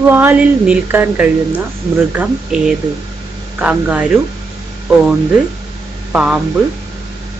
വാലിൽ നിൽക്കാൻ കഴിയുന്ന മൃഗം ഏത്? കങ്കാരു ഓന്ത് പാമ്പ്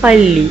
പല്ലി.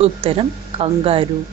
ഉത്തരം കങ്കാരു.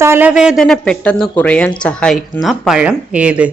തലവേദന പെട്ടെന്ന് കുറയാൻ സഹായിക്കുന്ന പഴം ഏത്?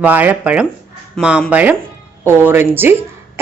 വാഴപ്പഴം മാമ്പഴം ഓറഞ്ച്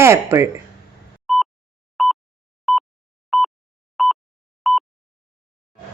ആപ്പിൾ.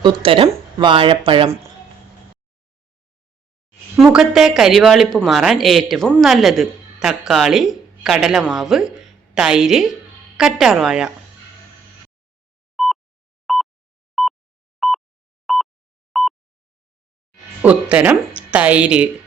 ഉത്തരം വാഴപ്പഴം. മുഖത്തെ കരിവാളിപ്പ് മാറാൻ ഏറ്റവും നല്ലത് തക്കാളി കടലമാവ് തൈര് കറ്റാർവാഴ. ഉത്തരം തൈര്.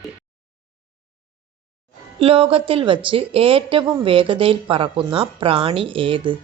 ലോകത്തിൽ വച്ച് ഏറ്റവും വേഗതയിൽ പറക്കുന്ന പ്രാണി ഏത്?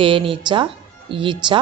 തേനീച്ച ഈച്ച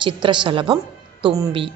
ചിത്രശലഭം തുമ്പി.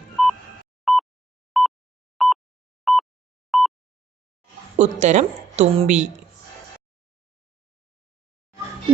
ഉത്തരം തുമ്പി.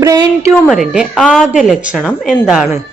ബ്രെയിൻ ട്യൂമറിന്റെ ആദ്യ ലക്ഷണം എന്താണ്?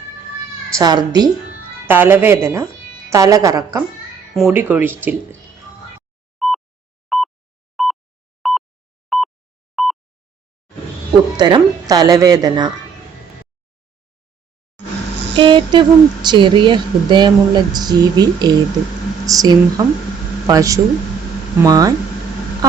ഛർദി തലവേദന തലകറക്കം മുടി കൊഴിച്ചിൽ. ഉത്തരം തലവേദന. ഏറ്റവും ചെറിയ ഹൃദയമുള്ള ജീവി ഏത്? സിംഹം പശു മാൻ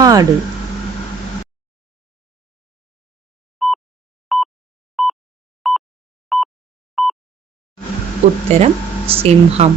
ആട്. ഉത്തരം സിംഹം.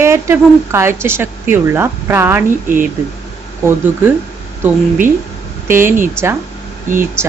ഏറ്റവും കാഴ്ചശക്തിയുള്ള പ്രാണി ഏത്? കൊതുക് തുമ്പി തേനീച്ച ഈച്ച.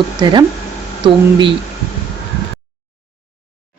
ഉത്തരം തുമ്പി.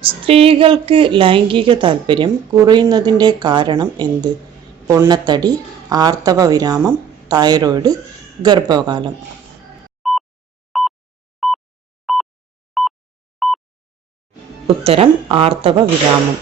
സ്ത്രീകൾക്ക് ലൈംഗിക താല്പര്യം കുറയുന്നതിന്റെ കാരണം എന്ത്? പൊണ്ണത്തടി ആർത്തവ വിരാമം തൈറോയിഡ് ഗർഭകാലം. ഉത്തരം ആർത്തവ വിരാമം.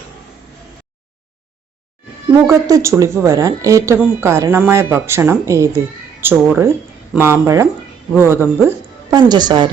മുഖത്ത് ചുളിവ് വരാൻ ഏറ്റവും കാരണമായ ഭക്ഷണം ഏത്? ചോറ് മാമ്പഴം ഗോതമ്പ് പഞ്ചസാര.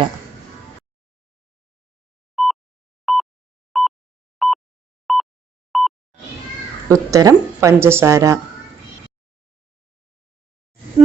ഉത്തരം പഞ്ചസാര.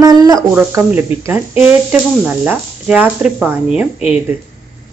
നല്ല ഉറക്കം ലഭിക്കാൻ ഏറ്റവും നല്ല രാത്രി പാനീയം ഏത്?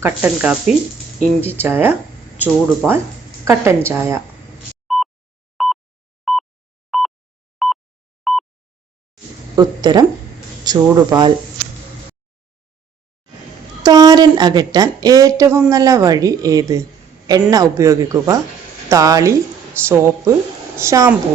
കട്ടൻ കാപ്പി ഇഞ്ചി ചായ ചൂടുപാൽ കട്ടൻ ചായ. ഉത്തരം ചൂടുപാൽ. താരൻ അകറ്റാൻ ഏറ്റവും നല്ല വഴി ഏത്? എണ്ണ ഉപയോഗിക്കുക താളി സോപ്പ് ഷാംപൂ.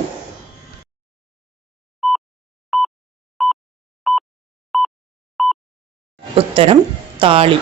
ഉത്തരം താളി.